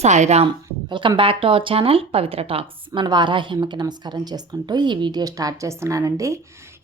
Sairam. Welcome back to our channel Pavitra talks. మన వారాహ్యమ్మకి నమస్కారం చేసుకుంటూ ఈ వీడియో స్టార్ట్ చేస్తున్నానండి.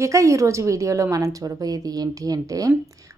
ఇక ఈరోజు వీడియోలో మనం చూడబోయేది ఏంటి అంటే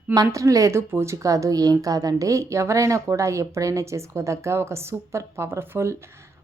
మంత్రం లేదు పూజ కాదు ఏం కాదండి. ఎవరైనా కూడా ఎప్పుడైనా చేసుకోదగ్గ ఒక సూపర్ పవర్ఫుల్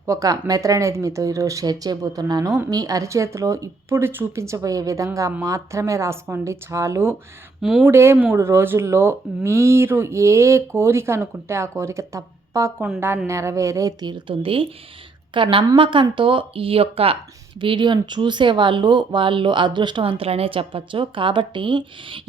ఒక మెథడ్ అనేది మీతో ఈరోజు షేర్ చేయబోతున్నాను. మీ అరిచేతిలో ఇప్పుడు చూపించబోయే విధంగా మాత్రమే రాసుకోండి. చాలు. మూడే మూడు రోజుల్లో మీరు ఏ కోరిక అనుకుంటే ఆ కోరిక తప్ప తప్పకుండా నెరవేరే తీరుతుంది. నమ్మకంతో ఈ యొక్క వీడియోని చూసేవాళ్ళు వాళ్ళు అదృష్టవంతులనే చెప్పచ్చు. కాబట్టి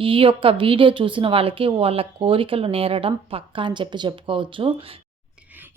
ఈ యొక్క వీడియో చూసిన వాళ్ళకి వాళ్ళ కోరికలు నేరడం పక్కా అని చెప్పి చెప్పుకోవచ్చు.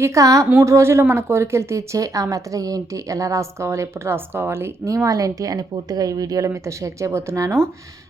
ఇక మూడు రోజులు మన కోరికలు తీర్చే ఆ మెథడ్ ఏంటి? ఎలా రాసుకోవాలి? ఎప్పుడు రాసుకోవాలి? నియమాలు ఏంటి? అని పూర్తిగా ఈ వీడియోలో మీతో షేర్ చేయబోతున్నాను.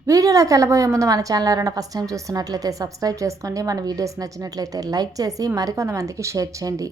వీడియోలోకి వెళ్ళబోయే ముందు మన ఛానల్ ఎవరైనా ఫస్ట్ టైం చూస్తున్నట్లయితే సబ్స్క్రైబ్ చేసుకోండి. మన వీడియోస్ నచ్చినట్లయితే లైక్ చేసి మరికొంతమందికి షేర్ చేయండి.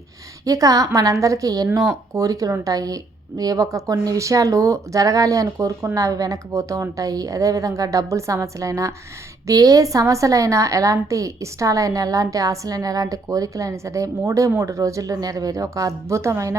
ఇక మనందరికీ ఎన్నో కోరికలు ఉంటాయి. ఏ ఒక కొన్ని విషయాలు జరగాలి అని కోరుకున్న అవి వెనక్కిపోతూ ఉంటాయి. అదేవిధంగా డబ్బుల సమస్యలైనా ఏ సమస్యలైనా ఎలాంటి ఇష్టాలైనా ఎలాంటి ఆశలైనా ఎలాంటి కోరికలైనా సరే మూడే మూడు రోజుల్లో నెరవేరే ఒక అద్భుతమైన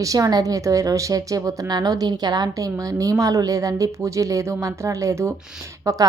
విషయం అనేది మీతో ఈరోజు షేర్ చేయబోతున్నాను. దీనికి ఎలాంటి నియమాలు లేదండి పూజ లేదు మంత్రం లేదు ఒక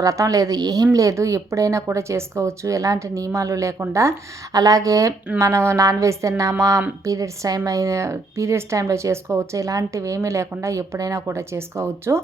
వ్రతం లేదు ఏం లేదు ఎప్పుడైనా కూడా చేసుకోవచ్చు ఎలాంటి నియమాలు లేకుండా. అలాగే మనం నాన్ వెజ్ తిన్నామా పీరియడ్స్ టైం పీరియడ్స్ టైంలో చేసుకోవచ్చు ఇలాంటివి ఏమీ లేకుండా ఎప్పుడైనా కూడా చేసుకోవచ్చు.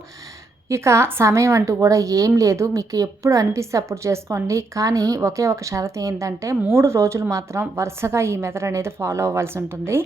ఇక సమయం అంటూ కూడా ఏం లేదు. మీకు ఎప్పుడు అనిపిస్తే అప్పుడు చేసుకోండి. కానీ ఒకే ఒక షరత్ ఏంటంటే మూడు రోజులు మాత్రం వరుసగా ఈ మెథడ్ అనేది ఫాలో అవ్వాల్సి ఉంటుంది.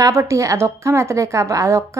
కాబట్టి అదొక్క మెథడే కాబట్టి అదొక్క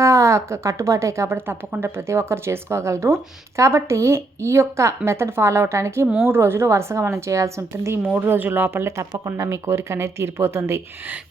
కట్టుబాటే కాబట్టి తప్పకుండా ప్రతి ఒక్కరు చేసుకోగలరు. కాబట్టి ఈ యొక్క మెథడ్ ఫాలో అవడానికి మూడు రోజులు వరుసగా మనం చేయాల్సి ఉంటుంది. ఈ మూడు రోజుల లోపలే తప్పకుండా మీ కోరిక అనేది తీరిపోతుంది.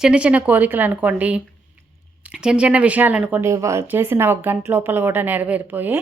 చిన్న చిన్న కోరికలు అనుకోండి చిన్న చిన్న విషయాలు అనుకోండి చేసిన ఒక గంట లోపల కూడా నెరవేరిపోయే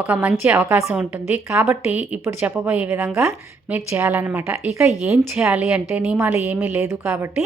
ఒక మంచి అవకాశం ఉంటుంది. కాబట్టి ఇప్పుడు చెప్పబోయే విధంగా మీరు చేయాలన్నమాట. ఇక ఏం చేయాలి అంటే నియమాలు ఏమీ లేదు కాబట్టి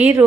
మీరు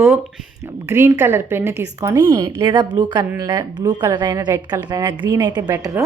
గ్రీన్ కలర్ పెన్ను తీసుకొని లేదా బ్లూ కలర్ బ్లూ కలర్ అయినా రెడ్ కలర్ అయినా గ్రీన్ అయితే బెటరు.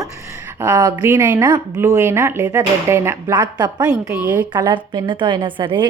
గ్రీన్ అయినా బ్లూ అయినా లేదా రెడ్ అయినా బ్లాక్ తప్ప ఇంకా ఏ కలర్ పెన్నుతో అయినా సరే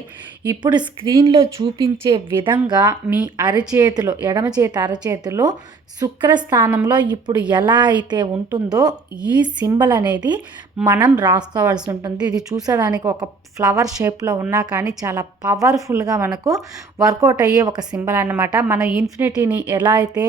ఇప్పుడు స్క్రీన్లో చూపించే విధంగా మీ అరచేతిలో ఎడమ చేతి అరచేతిలో శుక్రస్థానంలో ఇప్పుడు ఎలా అయితే ఉంటుందో ఈ సింబల్ అనేది మనం రాసుకోవాల్సి ఉంటుంది. ఇది చూసేదానికి ఒక ఫ్లవర్ షేప్లో ఉన్నా కానీ చాలా పవర్ఫుల్గా మనకు వర్కౌట్ అయ్యే ఒక సింబల్ అనమాట మన ఇన్ఫినిటీని ఎలా అయితే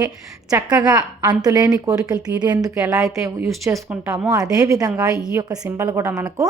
చక్కగా అంతులేని కోరికలు తీరేందుకు ఎలా అయితే యూజ్ చేసుకుంటామో అదేవిధంగా ఈ యొక్క సింబల్ కూడా మనకు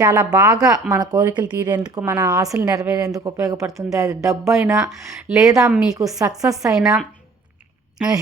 చాలా బాగా మన కోరికలు తీరేందుకు మన ఆశలు నెరవేరేందుకు ఉపయోగపడుతుంది. అది డబ్బు అయినా లేదా మీకు సక్సెస్ అయినా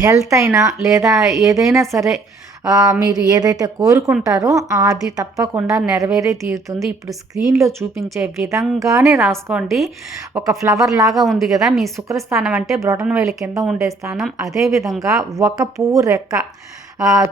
హెల్త్ అయినా లేదా ఏదైనా సరే మీరు ఏదైతే కోరుకుంటారో అది తప్పకుండా నెరవేరే తీరుతుంది. ఇప్పుడు స్క్రీన్లో చూపించే విధంగానే రాసుకోండి. ఒక ఫ్లవర్ లాగా ఉంది కదా మీ శుక్రస్థానం అంటే బ్రొటన్ కింద ఉండే స్థానం. అదేవిధంగా ఒక పువ్వు రెక్క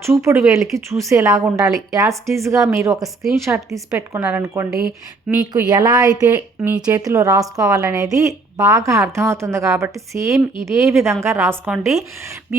చూపుడు వేలికి చూసేలాగా ఉండాలి. యాస్టీజ్గా మీరు ఒక స్క్రీన్ షాట్ తీసి పెట్టుకున్నారనుకోండి మీకు ఎలా అయితే మీ చేతిలో రాసుకోవాలనేది బాగా అర్థమవుతుంది కాబట్టి సేమ్ ఇదే విధంగా రాసుకోండి.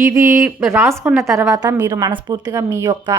ఇది రాసుకున్న తర్వాత మీరు మనస్ఫూర్తిగా మీ యొక్క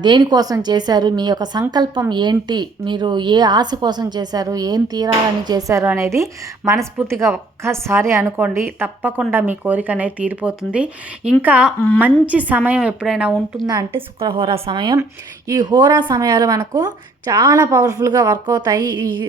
దేనికోసం చేశారు? మీ యొక్క సంకల్పం ఏంటి? మీరు ఏ ఆశ కోసం చేశారు? ఏం తీరాలని చేశారు అనేది మనస్ఫూర్తిగా ఒక్కసారి అనుకోండి. తప్పకుండా మీ కోరిక అనేది తీరిపోతుంది. ఇంకా మంచి సమయం ఎప్పుడైనా ఉంటుందా అంటే శుక్రహోరా సమయం. ఈ హోరా సమయాలు మనకు చాలా పవర్ఫుల్గా వర్క్ అవుతాయి.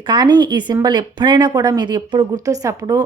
కానీ ఈ సింబల్ ఎప్పుడైనా కూడా మీరు ఎప్పుడు గుర్తొస్తే అప్పుడు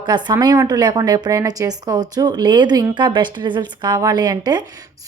ఒక సమయం అంటూ లేకుండా ఎప్పుడైనా చేసుకోవచ్చు. లేదు ఇంకా బెస్ట్ రిజల్ట్స్ కావాలి అంటే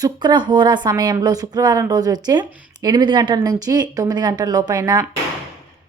శుక్రహోర సమయంలో శుక్రవారం రోజు వచ్చే ఎనిమిది గంటల నుంచి తొమ్మిది గంటల లోపైన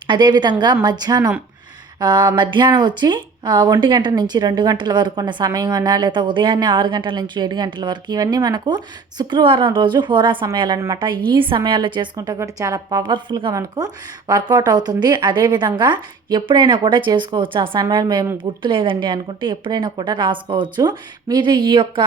అదేవిధంగా మధ్యాహ్నం మధ్యాహ్నం వచ్చి ఒంటి గంట నుంచి రెండు గంటల వరకు ఉన్న సమయం అన్నా లేదా ఉదయాన్నే ఆరు గంటల నుంచి ఏడు గంటల వరకు ఇవన్నీ మనకు శుక్రవారం రోజు హోరా సమయాలన్నమాట. ఈ సమయాల్లో చేసుకుంటే కూడా చాలా పవర్ఫుల్గా మనకు వర్కౌట్ అవుతుంది. అదేవిధంగా ఎప్పుడైనా కూడా చేసుకోవచ్చు. ఆ సమయాలు మేము గుర్తులేదండి అనుకుంటే ఎప్పుడైనా కూడా రాసుకోవచ్చు. మీరు ఈ యొక్క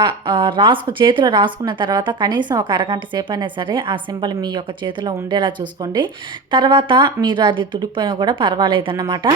రాసుకు చేతిలో రాసుకున్న తర్వాత కనీసం ఒక అరగంట సేపు అయినా సరే ఆ సింబల్ మీ యొక్క చేతిలో ఉండేలా చూసుకోండి. తర్వాత మీరు అది తుడిపోయినా కూడా పర్వాలేదన్నమాట.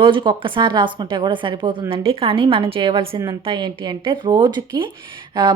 రోజుకు ఒక్కసారి రాసుకుంటే కూడా కూడా సరిపోతుందండి. కానీ మనం చేయవలసిందంతా ఏంటి అంటే రోజుకి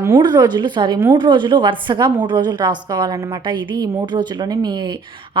మూడు రోజులు సారీ మూడు రోజులు వరుసగా మూడు రోజులు రాసుకోవాలన్నమాట. ఇది ఈ మూడు రోజుల్లోనే మీ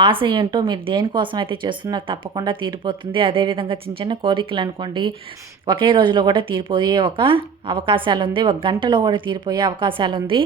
ఆశ ఏంటో మీరు దేనికోసం అయితే చేస్తున్నారో తప్పకుండా తీరిపోతుంది. అదేవిధంగా చిన్న చిన్న కోరికలు అనుకోండి. ఒకే రోజులో కూడా తీరిపోయే ఒక అవకాశాలు ఉంది. ఒక గంటలో కూడా తీరిపోయే అవకాశాలు ఉంది.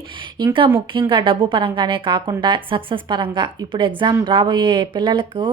ఇంకా ముఖ్యంగా డబ్బు పరంగానే కాకుండా సక్సెస్ పరంగా ఇప్పుడు ఎగ్జామ్ రాబోయే పిల్లలకు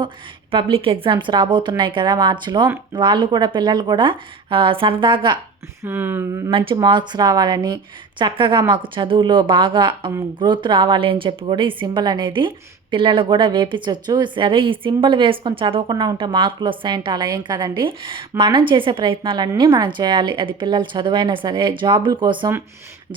పబ్లిక్ ఎగ్జామ్స్ రాబోతున్నాయి కదా మార్చిలో. వాళ్ళు కూడా పిల్లలు కూడా సరదాగా మంచి మార్క్స్ రావాలని చక్కగా మాకు చదువులో బాగా గ్రోత్ రావాలి అని చెప్పి కూడా ఈ సింబల్ అనేది పిల్లలు కూడా వేపించవచ్చు సరే ఈ సింబల్ వేసుకొని చదవకుండా ఉంటే మార్కులు వస్తాయంటే అలా ఏం కాదండి. మనం చేసే ప్రయత్నాలన్నీ మనం చేయాలి. అది పిల్లలు చదువైనా సరే జాబుల కోసం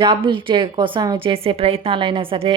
జాబులు చే కోసం చేసే ప్రయత్నాలైనా సరే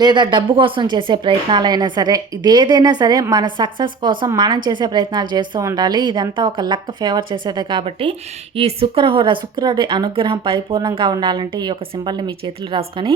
లేదా డబ్బు కోసం చేసే ప్రయత్నాలైనా సరే ఇదేదైనా సరే మన సక్సెస్ కోసం మనం చేసే ప్రయత్నాలు చేస్తూ ఉండాలి. ఇదంతా ఒక లక్ ఫేవర్ చేసేదే కాబట్టి ఈ శుక్రహోర శుక్రుడి అనుగ్రహం పరిపూర్ణంగా ఉండాలంటే ఈ యొక్క సింబల్ని మీ చేతులు రాసుకొని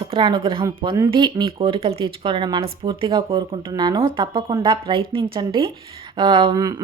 శుక్ర అనుగ్రహం పొంది మీ కోరికలు తీర్చుకోవాలని మనస్ఫూర్తిగా కోరుకుంటున్నాను. తప్పకుండా ప్రయత్నించండి.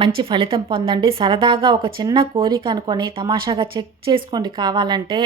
మంచి ఫలితం పొందండి. సరదాగా ఒక చిన్న కోరిక అనుకొని తమాషాగా చెక్ చేసుకోండి. కావాలంటే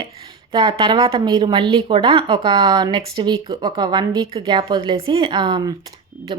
తర్వాత మీరు మళ్ళీ కూడా ఒక నెక్స్ట్ వీక్ ఒక వన్ వీక్ గ్యాప్ వదిలేసి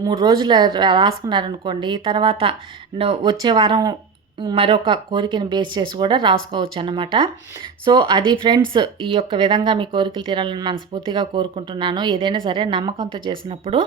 మూడు రోజులు రాసుకున్నారనుకోండి తర్వాత వచ్చే వారం మరొక కోరికని బేస్ చేసి కూడా రాసుకోవచ్చు అనమాట సో అది ఫ్రెండ్స్ ఈ యొక్క విధంగా మీ కోరికలు తీరాలని మనస్ఫూర్తిగా కోరుకుంటున్నాను. ఏదైనా సరే నమ్మకంతో చేసినప్పుడు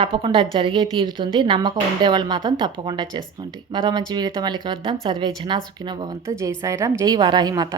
తప్పకుండా అది జరిగే తీరుతుంది. నమ్మకం ఉండేవాళ్ళు మాత్రం తప్పకుండా చేసుకోండి. మరో మంచి వీడియోతో మళ్ళీ కలుద్దాం. సర్వే జనా సుఖినో భవంతు. జై సాయిరామ్. జై వారాహి మాత